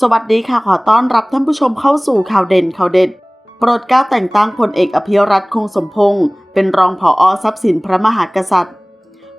สวัสดีค่ะขอต้อนรับท่านผู้ชมเข้าสู่ข่าวเด่นข่าวเด็ด โปรดเกล้าแต่งตั้งพลเอกอภิรัตคงสมพงศ์เป็นรองผออทรัพย์สินพระมหากษัตริย์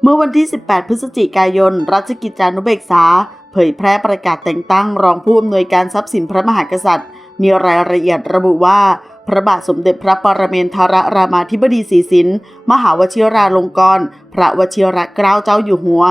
เมื่อวันที่ 18 พฤศจิกายนราชกิจจานุเบกษา เผยแพร่ประกาศแต่งตั้งรองผู้อำนวยการทรัพย์สินพระมหากษัตริย์ มีรายละเอียดระบุว่า พระบาทสมเด็จพระปรเมนทรรามาธิบดีศรีสินมหาวชิราลงกรณ์พระวชิรเกล้าเจ้าอยู่หัว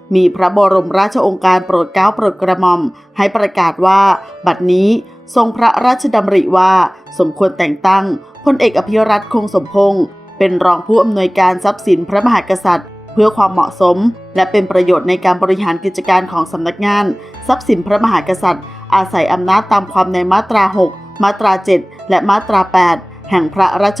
มีพระบรมราชองค์การโปรดเกล้าโปรดกระหม่อม ให้ประกาศว่า บัดนี้ทรงพระราชดำริว่า สมควรแต่งตั้งพลเอกอภิรัตคงสมพงศ์เป็นรองผู้อำนวยการทรัพย์สินพระมหากษัตริย์ เพื่อความเหมาะสม และเป็นประโยชน์ในการบริหารกิจการของสำนักงาน ทรัพย์สินพระมหากษัตริย์ อาศัยอำนาจตามความในมาตรา 6 มาตรา 7 และมาตรา 8 แห่งพระราช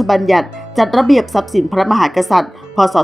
บัญญัติ จัดระเบียบทรัพย์สินพระมหากษัตริย์ พศ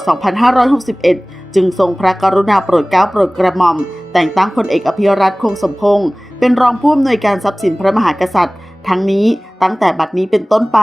2561 จึงทรงพระกรุณาโปรดเกล้าโปรดกระหม่อม แต่งตั้งพลเอกอภิรัตคงสมพงศ์เป็นรองผู้อำนวยการทรัพย์สินพระมหากษัตริย์ ทั้งนี้ตั้งแต่บัดนี้เป็นต้นไป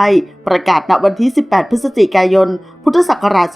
ประกาศณวันที่ 18 พฤศจิกายน พุทธศักราช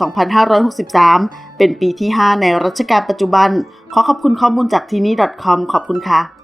2563 เป็นปีที่ 5 ในรัชกาลปัจจุบัน ขอขอบคุณข้อมูลจากทีนี่ .com ขอบคุณค่ะ